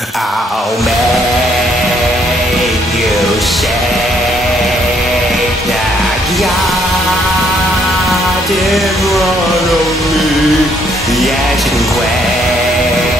I'll make you shake that goddamn run on me. Yes, you quake,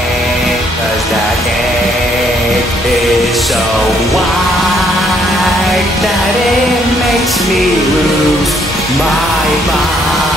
cause that cake is so white that it makes me lose my mind.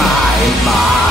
My mind.